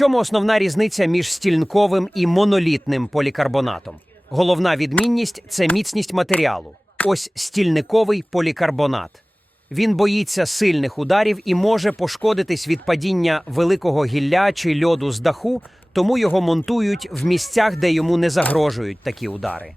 чому основна різниця між стільниковим і монолітним полікарбонатом? Головна відмінність це міцність матеріалу. Ось стільниковий полікарбонат. Він боїться сильних ударів і може пошкодитись від падіння великого гілля чи льоду з даху, тому його монтують в місцях, де йому не загрожують такі удари.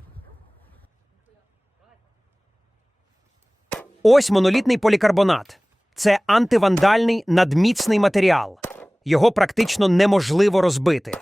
Ось монолітний полікарбонат. Це антивандальний надміцний матеріал. Його практично неможливо розбити.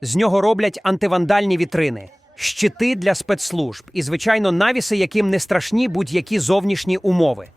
З нього роблять антивандальні вітрини, щити для спецслужб і, звичайно, навіси, яким не страшні будь-які зовнішні умови.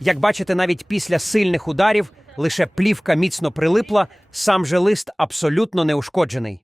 Як бачите, навіть після сильних ударів лише плівка міцно прилипла, сам же лист абсолютно неушкоджений.